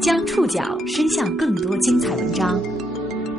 将触角伸向更多精彩文章，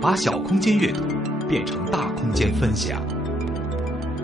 把小空间阅读变成大空间分享。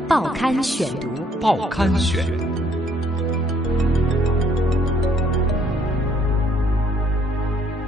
报刊选读，报刊选。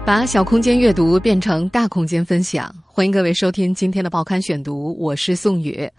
把小空间阅读变成大空间分享，欢迎各位收听今天的报刊选读，我是宋宇。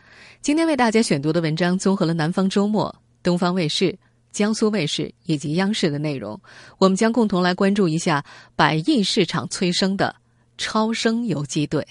今天为大家选读的文章综合了南方周末、东方卫视。江苏卫视以及央视的内容，我们将共同来关注一下百亿市场催生的超声游击队。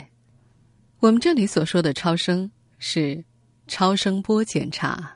我们这里所说的超声是超声波检查。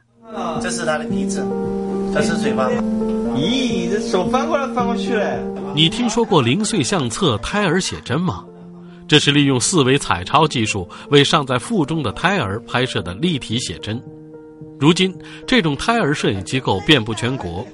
这是他的鼻子，这是嘴巴。咦，这手翻过来翻过去嘞！你听说过零碎相册胎儿写真吗？这是利用四维彩超技术为尚在腹中的胎儿拍摄的立体写真。如今，这种胎儿摄影机构遍布全国，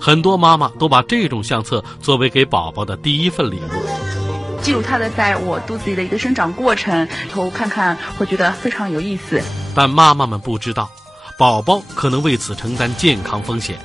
很多妈妈都把这种相册作为给宝宝的第一份礼物，记录他的在我肚子里的一个生长过程，头看看会觉得非常有意思。但妈妈们不知道，宝宝可能为此承担健康风险，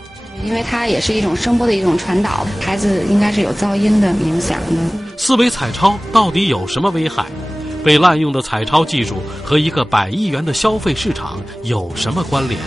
因为它也是一种声波的一种传导，孩子应该是有噪音的影响的。四维彩超到底有什么危害？被滥用的彩超技术和一个百亿元的消费市场有什么关联？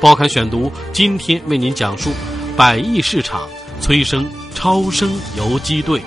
报刊选读今天为您讲述：百亿市场催生超声游击队。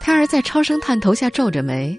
胎儿在超声探头下皱着眉，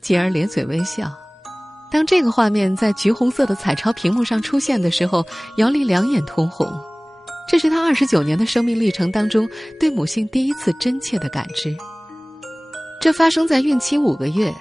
继而咧嘴微笑。当这个画面在橘红色的彩超屏幕上出现的时候，姚丽两眼通红。这是他二十九年的生命历程当中对母性第一次真切的感知。这发生在孕期五个月，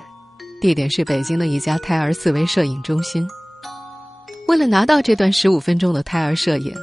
地点是北京的一家胎儿四维摄影中心。为了拿到这段十五分钟的胎儿摄影，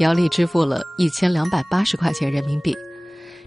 姚丽支付了一千两百八十块钱人民币，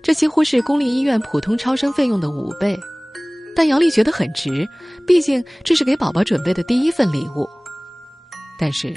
这几乎是公立医院普通超声费用的五倍。但姚丽觉得很值，毕竟这是给宝宝准备的第一份礼物。但是。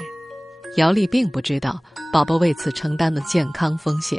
姚丽并不知道宝宝为此承担的健康风险。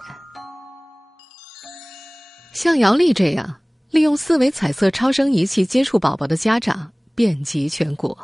像姚丽这样利用四维彩色超声仪器接触宝宝的家长遍及全国，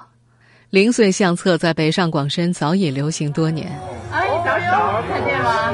零碎相册在北上广深早已流行多年。哎，小手看见吗？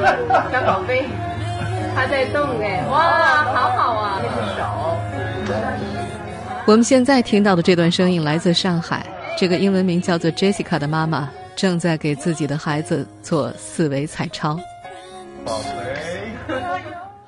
小宝贝，他在动哎，哇，好好啊，那是手。我们现在听到的这段声音来自上海，这个英文名叫做 Jessica 的妈妈。正在给自己的孩子做四维彩超。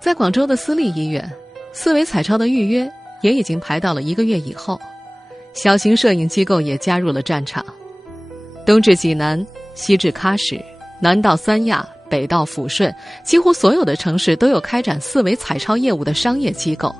在广州的私立医院，四维彩超的预约也已经排到了一个月以后。小型摄影机构也加入了战场，东至济南，西至喀什，南到三亚，北到抚顺，几乎所有的城市都有开展四维彩超业务的商业机构。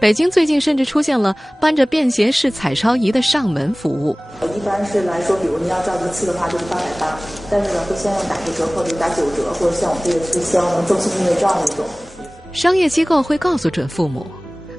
北京最近甚至出现了搬着便携式彩超仪的上门服务。一般是来说，比如您要照一次的话，就是八百八，但是呢，会先用打个折，或者打九折，或者像我们这个促销能赠送音乐照那种。商业机构会告诉准父母，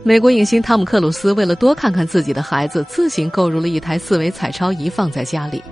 美国影星汤姆克鲁斯为了多看看自己的孩子，自行购入了一台四维彩超仪放在家里。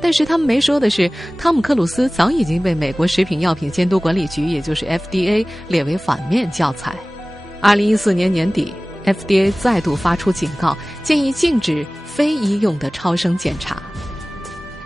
但是他们没说的是，汤姆克鲁斯早已经被美国食品药品监督管理局，也就是 FDA 列为反面教材。二零一四年年底。FDA 再度发出警告，建议禁止非医用的超声检查。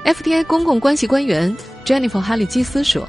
FDA 公共关系官员 Jennifer 哈利基斯说：“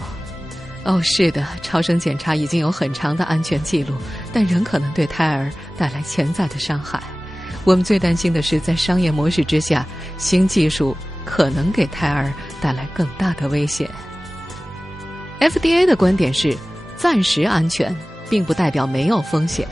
哦，是的，超声检查已经有很长的安全记录，但仍可能对胎儿带来潜在的伤害。我们最担心的是，在商业模式之下，新技术可能给胎儿带来更大的危险。”FDA 的观点是：暂时安全，并不代表没有风险。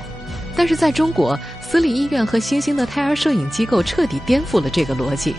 但是在中国，私立医院和新兴的胎儿摄影机构彻底颠覆了这个逻辑。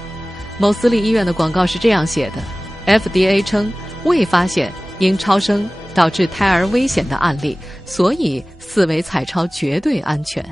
某私立医院的广告是这样写的：FDA 称未发现因超声导致胎儿危险的案例，所以四维彩超绝对安全。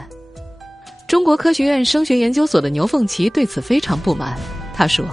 中国科学院声学研究所的牛凤奇对此非常不满，他说：“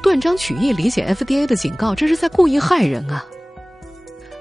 断章取义理解 FDA 的警告，这是在故意害人啊！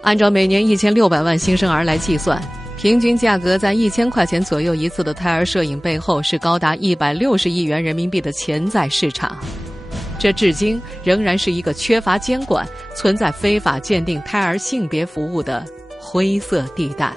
按照每年一千六百万新生儿来计算。”平均价格在一千块钱左右一次的胎儿摄影背后，是高达一百六十亿元人民币的潜在市场。这至今仍然是一个缺乏监管、存在非法鉴定胎儿性别服务的灰色地带。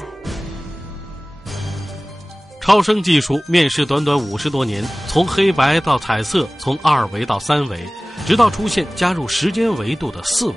超声技术面世短短五十多年，从黑白到彩色，从二维到三维，直到出现加入时间维度的四维。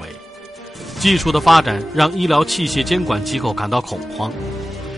技术的发展让医疗器械监管机构感到恐慌，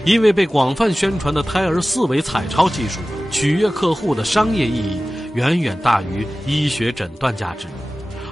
因为被广泛宣传的胎儿四维彩超技术取悦客户的商业意义远远大于医学诊断价值，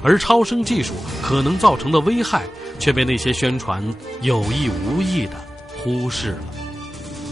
而超声技术可能造成的危害却被那些宣传有意无意的忽视了。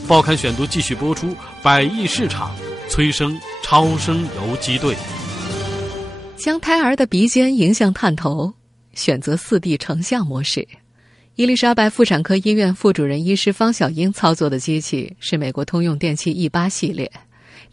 报刊选读继续播出，百亿市场催生超声游击队，将胎儿的鼻尖迎向探头，选择四 D 成像模式。伊丽莎白妇产科医院副主任医师方小英操作的机器是美国通用电器 E 八系列，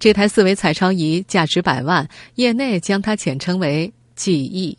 这台四维彩超仪价值百万，业内将它简称为 GE。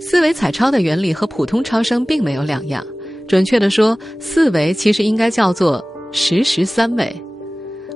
四维彩超的原理和普通超声并没有两样。准确的说，四维其实应该叫做实时三维。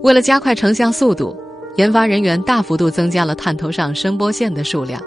为了加快成像速度，研发人员大幅度增加了探头上声波线的数量。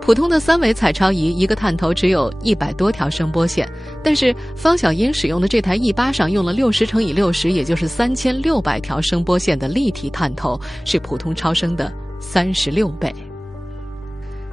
普通的三维彩超仪一个探头只有一百多条声波线，但是方小英使用的这台 E 八上用了六十乘以六十，也就是三千六百条声波线的立体探头，是普通超声的三十六倍。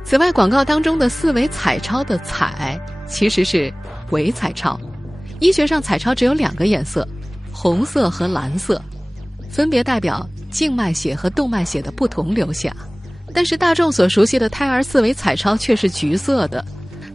此外，广告当中的四维彩超的“彩”其实是伪彩超。医学上，彩超只有两个颜色，红色和蓝色，分别代表静脉血和动脉血的不同流向。但是大众所熟悉的胎儿四维彩超却是橘色的。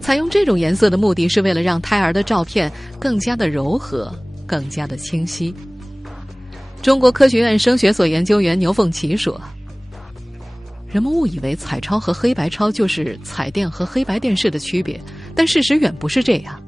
采用这种颜色的目的是为了让胎儿的照片更加的柔和，更加的清晰。中国科学院声学所研究员牛凤琪说：“人们误以为彩超和黑白超就是彩电和黑白电视的区别，但事实远不是这样。”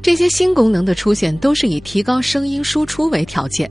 这些新功能的出现都是以提高声音输出为条件。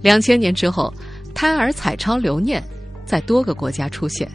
两千年之后，胎儿彩超留念在多个国家出现。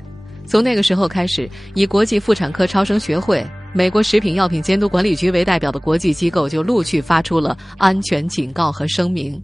从那个时候开始，以国际妇产科超声学会、美国食品药品监督管理局为代表的国际机构就陆续发出了安全警告和声明。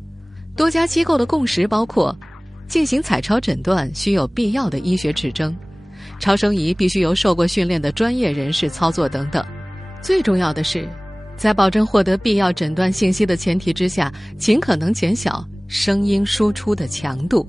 多家机构的共识包括：进行彩超诊断需有必要的医学指征，超声仪必须由受过训练的专业人士操作等等。最重要的是，在保证获得必要诊断信息的前提之下，尽可能减小声音输出的强度。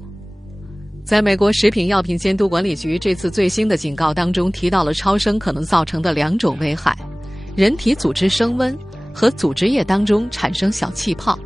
在美国食品药品监督管理局这次最新的警告当中，提到了超声可能造成的两种危害：人体组织升温和组织液当中产生小气泡。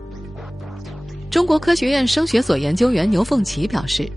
中国科学院声学所研究员牛凤琪表示，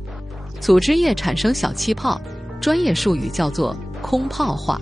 组织液产生小气泡，专业术语叫做空泡化。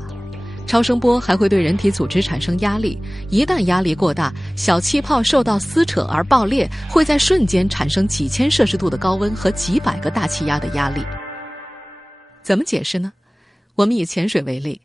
超声波还会对人体组织产生压力，一旦压力过大，小气泡受到撕扯而爆裂，会在瞬间产生几千摄氏度的高温和几百个大气压的压力。怎么解释呢？我们以潜水为例，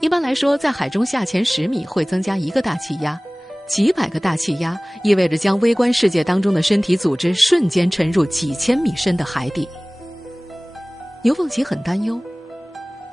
一般来说，在海中下潜十米会增加一个大气压，几百个大气压意味着将微观世界当中的身体组织瞬间沉入几千米深的海底。牛凤琪很担忧。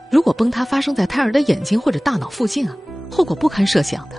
如果崩塌发生在胎儿的眼睛或者大脑附近啊，后果不堪设想的。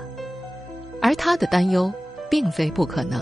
而他的担忧并非不可能，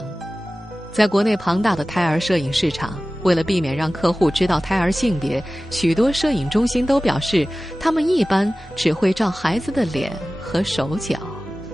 在国内庞大的胎儿摄影市场，为了避免让客户知道胎儿性别，许多摄影中心都表示，他们一般只会照孩子的脸和手脚。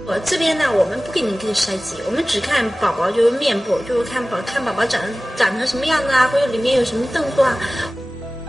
我这边呢，我们不给你给筛肌，我们只看宝宝就是面部，就是看宝看宝宝长长成什么样子啊，或者里面有什么动作啊。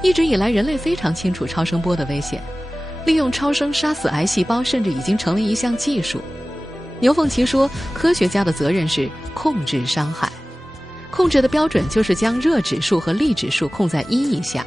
一直以来，人类非常清楚超声波的危险，利用超声杀死癌细胞，甚至已经成为一项技术。牛凤琪说：“科学家的责任是控制伤害，控制的标准就是将热指数和力指数控在一以下。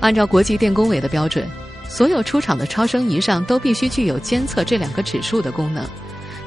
按照国际电工委的标准，所有出厂的超声仪上都必须具有监测这两个指数的功能。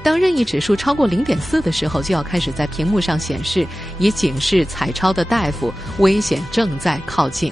当任意指数超过零点四的时候，就要开始在屏幕上显示，以警示彩超的大夫危险正在靠近。”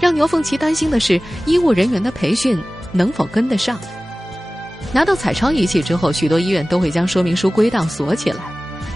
让牛凤琪担心的是，医务人员的培训能否跟得上？拿到彩超仪器之后，许多医院都会将说明书归档锁起来。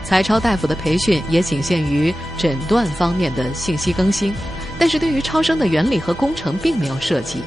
彩超大夫的培训也仅限于诊断方面的信息更新，但是对于超声的原理和工程并没有涉及，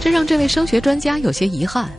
这让这位声学专家有些遗憾。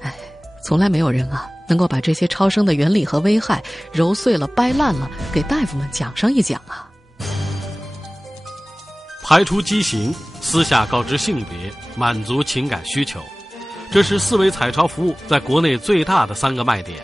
唉，从来没有人啊能够把这些超声的原理和危害揉碎了、掰烂了，给大夫们讲上一讲啊。排除畸形，私下告知性别，满足情感需求，这是四维彩超服务在国内最大的三个卖点。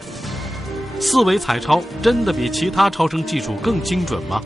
四维彩超真的比其他超声技术更精准吗？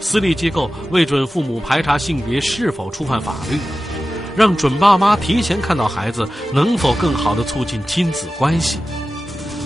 私立机构为准父母排查性别是否触犯法律？让准爸妈提前看到孩子，能否更好的促进亲子关系？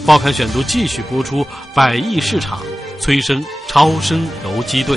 报刊选读继续播出。百亿市场催生超声游击队。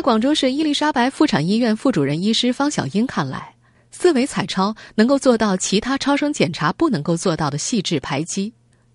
在广州市伊丽莎白妇产医院副主任医师方小英看来，四维彩超能够做到其他超声检查不能够做到的细致排畸。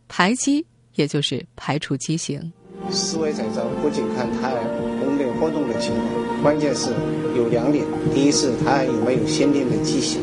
排畸也就是排除畸形。四维彩超不仅看胎儿宫内活动的情况，关键是有两点：第一是胎儿有没有先天的畸形，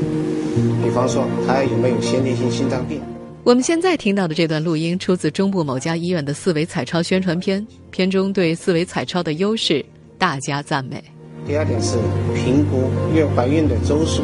比方说胎儿有没有先天性心脏病。我们现在听到的这段录音出自中部某家医院的四维彩超宣传片，片中对四维彩超的优势大加赞美。第二点是评估月怀孕的周数、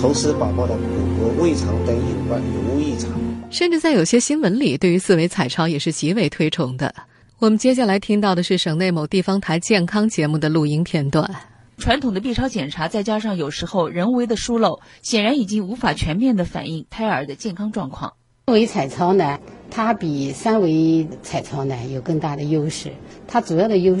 同时宝宝的骨骼、胃肠等有关有无异常。甚至在有些新闻里，对于四维彩超也是极为推崇的。我们接下来听到的是省内某地方台健康节目的录音片段。传统的 B 超检查，再加上有时候人为的疏漏，显然已经无法全面的反映胎儿的健康状况。四维彩超呢，它比三维彩超呢有更大的优势。它主要的优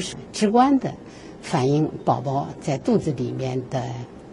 势，直观的反映宝宝在肚子里面的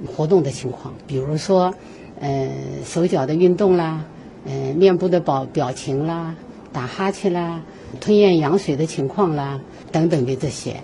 活动的情况，比如说，呃，手脚的运动啦，呃，面部的表表情啦，打哈欠啦。吞咽羊水的情况啦，等等的这些。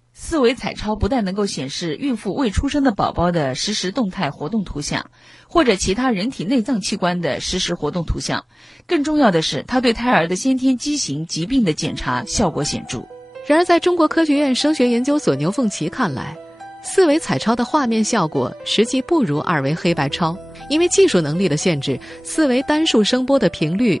四维彩超不但能够显示孕妇未出生的宝宝的实时动态活动图像，或者其他人体内脏器官的实时活动图像，更重要的是，它对胎儿的先天畸形疾病的检查效果显著。然而，在中国科学院声学研究所牛凤琪看来，四维彩超的画面效果实际不如二维黑白超。因为技术能力的限制，四维单数声波的频率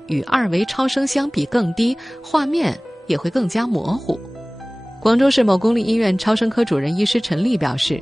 与二维超声相比更低，画面也会更加模糊。广州市某公立医院超声科主任医师陈丽表示，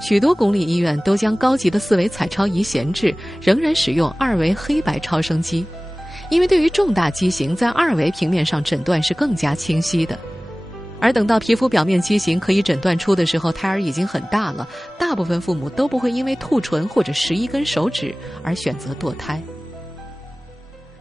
许多公立医院都将高级的四维彩超仪闲置，仍然使用二维黑白超声机，因为对于重大畸形，在二维平面上诊断是更加清晰的。而等到皮肤表面畸形可以诊断出的时候，胎儿已经很大了。大部分父母都不会因为兔唇或者十一根手指而选择堕胎。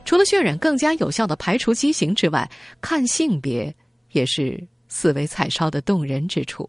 除了渲染更加有效的排除畸形之外，看性别也是四维彩超的动人之处。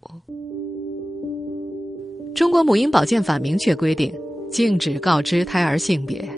中国母婴保健法明确规定，禁止告知胎儿性别，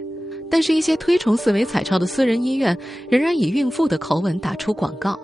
但是，一些推崇四维彩超的私人医院仍然以孕妇的口吻打出广告。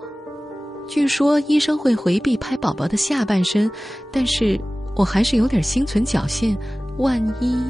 据说医生会回避拍宝宝的下半身，但是我还是有点心存侥幸，万一。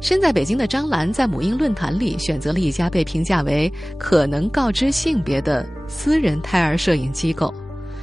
身在北京的张兰在母婴论坛里选择了一家被评价为可能告知性别的私人胎儿摄影机构，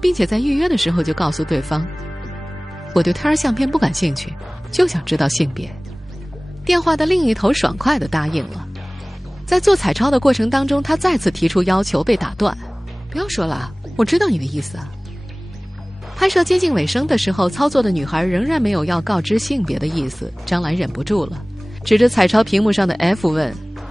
并且在预约的时候就告诉对方：“我对胎儿相片不感兴趣，就想知道性别。”电话的另一头爽快的答应了。在做彩超的过程当中，他再次提出要求被打断。不要说了，我知道你的意思。拍摄接近尾声的时候，操作的女孩仍然没有要告知性别的意思。张兰忍不住了，指着彩超屏幕上的 F 问：“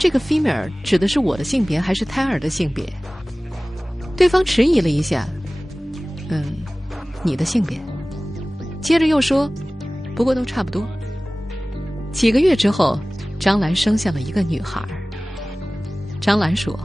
这个 female 指的是我的性别还是胎儿的性别？”对方迟疑了一下，“嗯，你的性别。”接着又说：“不过都差不多。”几个月之后，张兰生下了一个女孩。张兰说。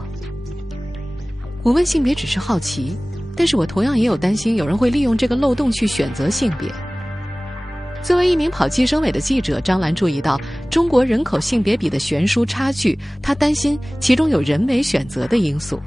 我问性别只是好奇，但是我同样也有担心有人会利用这个漏洞去选择性别。作为一名跑计生委的记者，张兰注意到中国人口性别比的悬殊差距，她担心其中有人为选择的因素。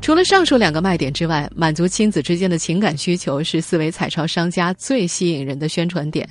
除了上述两个卖点之外，满足亲子之间的情感需求是四维彩超商家最吸引人的宣传点。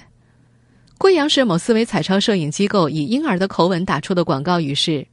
贵阳市某四维彩超摄影机构以婴儿的口吻打出的广告语是：“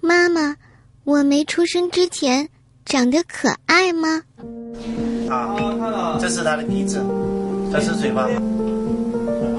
妈妈。”我没出生之前长得可爱吗？啊，这是他的鼻子，这是嘴巴。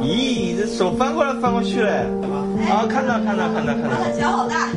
咦，这手翻过来翻过去嘞！啊，看到看到看到看到。脚好大。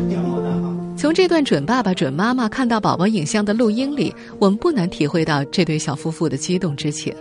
从这段准爸爸准妈妈看到宝宝影像的录音里，我们不难体会到这对小夫妇的激动之情。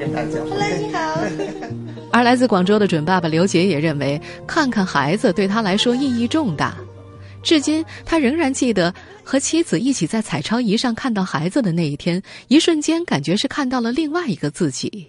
来，你好。而来自广州的准爸爸刘杰也认为，看看孩子对他来说意义重大。至今，他仍然记得和妻子一起在彩超仪上看到孩子的那一天，一瞬间感觉是看到了另外一个自己。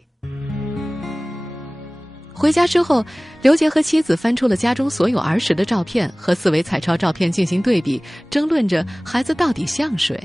回家之后，刘杰和妻子翻出了家中所有儿时的照片，和四维彩超照片进行对比，争论着孩子到底像谁。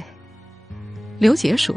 刘杰说：“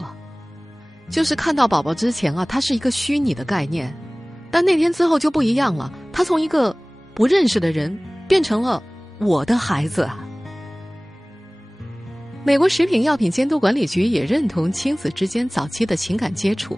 就是看到宝宝之前啊，他是一个虚拟的概念，但那天之后就不一样了，他从一个不认识的人变成了我的孩子啊。”美国食品药品监督管理局也认同亲子之间早期的情感接触。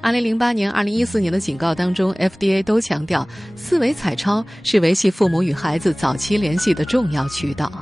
二零零八年、二零一四年的警告当中，FDA 都强调四维彩超是维系父母与孩子早期联系的重要渠道。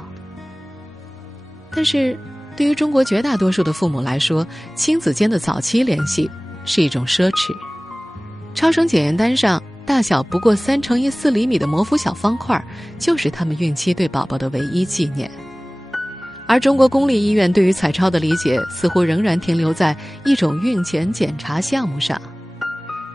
但是，对于中国绝大多数的父母来说，亲子间的早期联系是一种奢侈。超声检验单上大小不过三乘以四厘米的模糊小方块，就是他们孕期对宝宝的唯一纪念。而中国公立医院对于彩超的理解，似乎仍然停留在一种孕前检查项目上。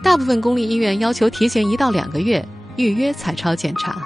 大部分公立医院要求提前一到两个月预约彩超检查，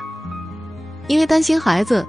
因为担心孩子，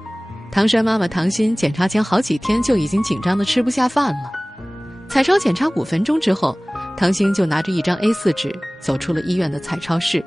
唐山妈妈唐鑫检查前好几天就已经紧张的吃不下饭了。彩超检查五分钟之后，唐鑫就拿着一张 A4 纸走出了医院的彩超室，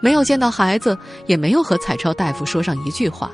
没有见到孩子，也没有和彩超大夫说上一句话。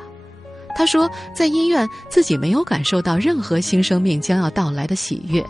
他说，在医院自己没有感受到任何新生命将要到来的喜悦。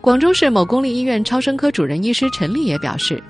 广州市某公立医院超声科主任医师陈丽也表示，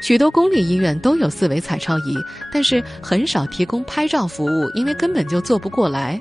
许多公立医院都有四维彩超仪，但是很少提供拍照服务，因为根本就做不过来。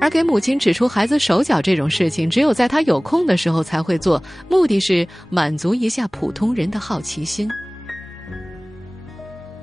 而给母亲指出孩子手脚这种事情，只有在他有空的时候才会做，目的是满足一下普通人的好奇心。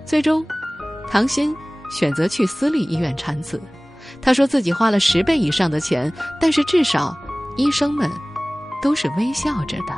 最终，唐鑫。选择去私立医院产子，他说自己花了十倍以上的钱，但是至少医生们都是微笑着的。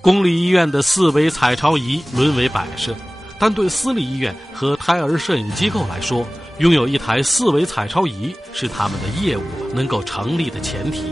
公立医院的四维彩超仪沦为摆设，但对私立医院和胎儿摄影机构来说，拥有一台四维彩超仪是他们的业务能够成立的前提。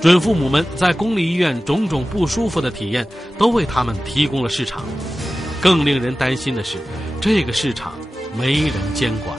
准父母们在公立医院种种不舒服的体验，都为他们提供了市场。更令人担心的是。这个市场没人监管。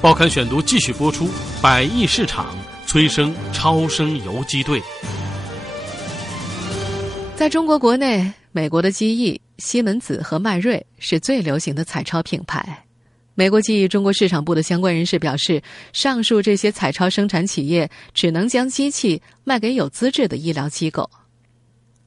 报刊选读继续播出：百亿市场催生超声游击队。在中国国内，美国的机翼、西门子和迈瑞是最流行的彩超品牌。美国记忆中国市场部的相关人士表示，上述这些彩超生产企业只能将机器卖给有资质的医疗机构。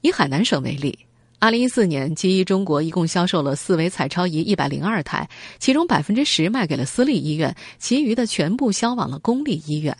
以海南省为例。二零一四年，基医中国一共销售了四维彩超仪一百零二台，其中百分之十卖给了私立医院，其余的全部销往了公立医院。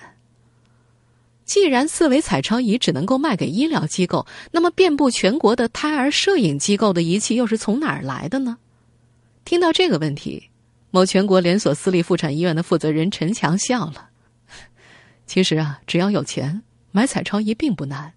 既然四维彩超仪只能够卖给医疗机构，那么遍布全国的胎儿摄影机构的仪器又是从哪儿来的呢？听到这个问题，某全国连锁私立妇产医院的负责人陈强笑了。其实啊，只要有钱，买彩超仪并不难。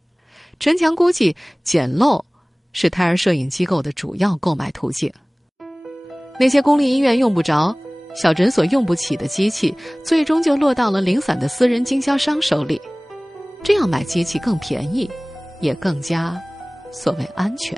陈强估计，捡漏。是胎儿摄影机构的主要购买途径。那些公立医院用不着、小诊所用不起的机器，最终就落到了零散的私人经销商手里。这样买机器更便宜，也更加所谓安全。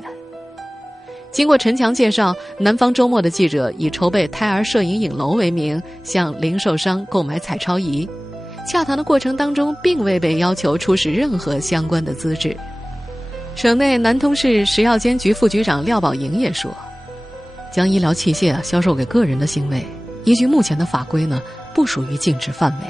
经过陈强介绍，南方周末的记者以筹备胎儿摄影影楼为名，向零售商购买彩超仪。洽谈的过程当中，并未被要求出示任何相关的资质。省内南通市食药监局副局长廖宝莹也说：“将医疗器械销售给个人的行为，依据目前的法规呢，不属于禁止范围。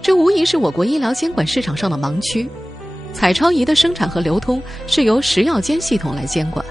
这无疑是我国医疗监管市场上的盲区。彩超仪的生产和流通是由食药监系统来监管。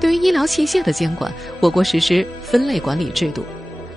对于医疗器械的监管，我国实施分类管理制度，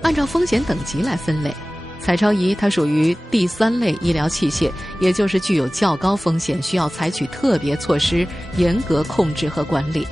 按照风险等级来分类。”彩超仪它属于第三类医疗器械，也就是具有较高风险，需要采取特别措施、严格控制和管理。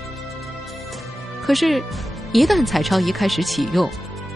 可是，一旦彩超仪开始启用，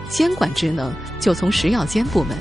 监管职能就从食药监部门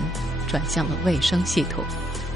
转向了卫生系统。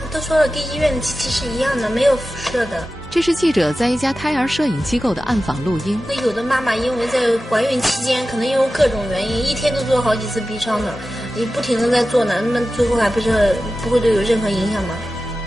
都说了，跟医院的机器是一样的，没有辐射的。这是记者在一家胎儿摄影机构的暗访录音。那有的妈妈因为在怀孕期间，可能因为各种原因，一天都做好几次 B 超呢。你不停的在做呢，那么最后还不是不会对有任何影响吗？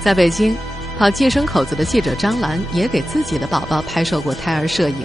在北京，跑计生口子的记者张兰也给自己的宝宝拍摄过胎儿摄影。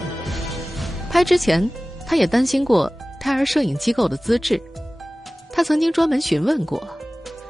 拍之前，她也担心过胎儿摄影机构的资质。她曾经专门询问过，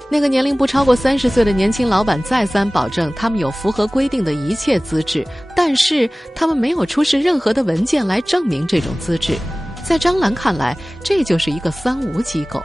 那个年龄不超过三十岁的年轻老板再三保证，他们有符合规定的一切资质，但是他们没有出示任何的文件来证明这种资质。在张兰看来，这就是一个“三无”机构。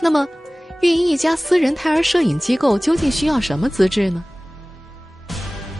那么，运营一家私人胎儿摄影机构究竟需要什么资质呢？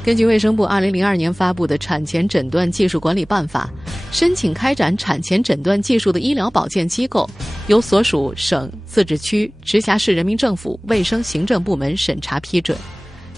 根据卫生部二零零二年发布的《产前诊断技术管理办法》，申请开展产前诊断技术的医疗保健机构，由所属省、自治区、直辖市人民政府卫生行政部门审查批准。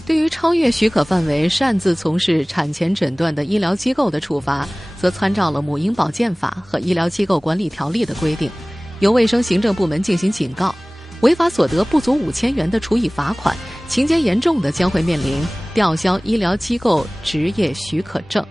对于超越许可范围擅自从事产前诊断的医疗机构的处罚，则参照了《母婴保健法》和《医疗机构管理条例》的规定，由卫生行政部门进行警告。违法所得不足五千元的，处以罚款；情节严重的，将会面临吊销医疗机构执业许可证。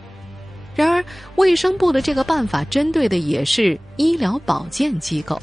然而，卫生部的这个办法针对的也是医疗保健机构。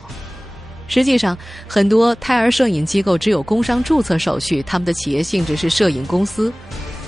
实际上，很多胎儿摄影机构只有工商注册手续，他们的企业性质是摄影公司。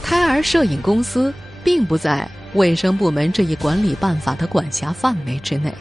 胎儿摄影公司并不在卫生部门这一管理办法的管辖范围之内。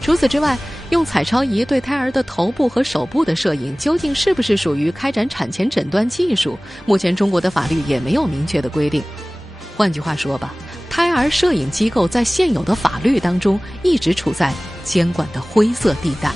除此之外，用彩超仪对胎儿的头部和手部的摄影，究竟是不是属于开展产前诊断技术？目前中国的法律也没有明确的规定。换句话说吧，胎儿摄影机构在现有的法律当中一直处在监管的灰色地带。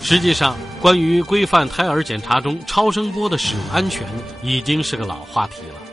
实际上，关于规范胎儿检查中超声波的使用安全，已经是个老话题了。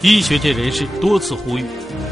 医学界人士多次呼吁，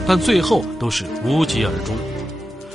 但最后都是无疾而终。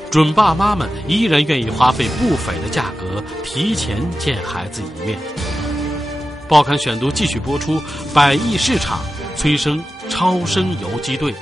准爸妈们依然愿意花费不菲的价格提前见孩子一面。报刊选读继续播出：百亿市场催生超声游击队。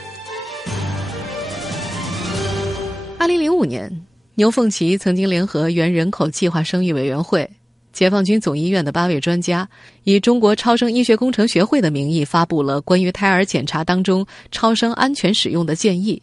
二零零五年，牛凤奇曾经联合原人口计划生育委员会。解放军总医院的八位专家以中国超声医学工程学会的名义发布了关于胎儿检查当中超声安全使用的建议。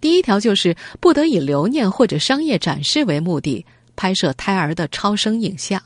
第一条就是不得以留念或者商业展示为目的拍摄胎儿的超声影像。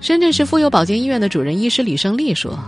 深圳市妇幼保健医院的主任医师李胜利说：“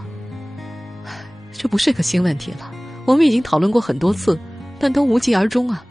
这不是个新问题了，我们已经讨论过很多次，但都无疾而终啊。”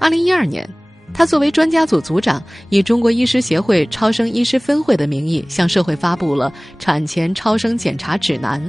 二零一二年。他作为专家组组长，以中国医师协会超声医师分会的名义，向社会发布了产前超声检查指南。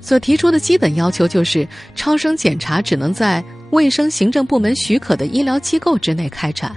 所提出的基本要求就是，超声检查只能在卫生行政部门许可的医疗机构之内开展。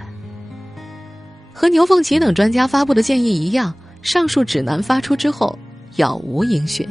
和牛凤奇等专家发布的建议一样，上述指南发出之后，杳无音讯。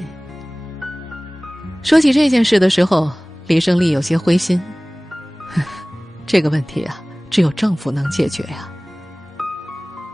说起这件事的时候，李胜利有些灰心。这个问题啊。只有政府能解决呀。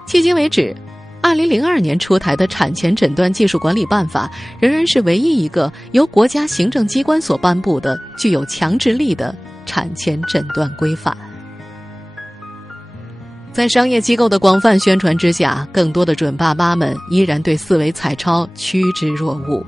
迄今为止，二零零二年出台的《产前诊断技术管理办法》仍然是唯一一个由国家行政机关所颁布的具有强制力的产前诊断规范。在商业机构的广泛宣传之下，更多的准爸妈们依然对四维彩超趋之若鹜。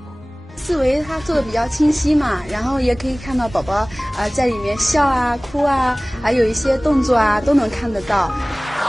四维它做的比较清晰嘛，然后也可以看到宝宝啊在里面笑啊、哭啊，还有一些动作啊都能看得到。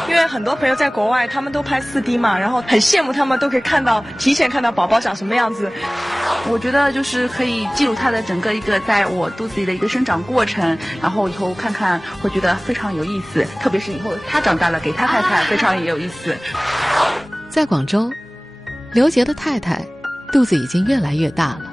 因为很多朋友在国外，他们都拍四 D 嘛，然后很羡慕他们都可以看到提前看到宝宝长什么样子。我觉得就是可以记录他的整个一个在我肚子里的一个生长过程，然后以后看看会觉得非常有意思，特别是以后他长大了给他看看非常也有意思。在广州，刘杰的太太。肚子已经越来越大了，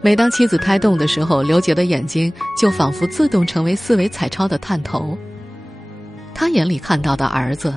每当妻子胎动的时候，刘杰的眼睛就仿佛自动成为四维彩超的探头。他眼里看到的儿子，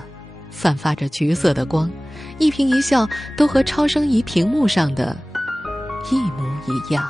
散发着橘色的光，一颦一笑都和超声仪屏幕上的一模一样。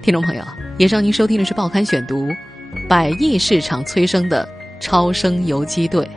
听众朋友。以上您收听的是《报刊选读》，百亿市场催生的超声游击队。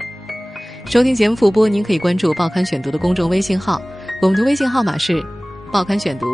收听节目复播，您可以关注《报刊选读》的公众微信号，我们的微信号码是《报刊选读》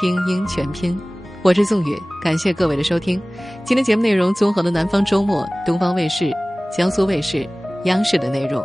拼音全拼。我是宋宇，感谢各位的收听。今天节目内容综合了南方周末、东方卫视、江苏卫视、央视的内容。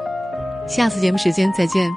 下次节目时间再见。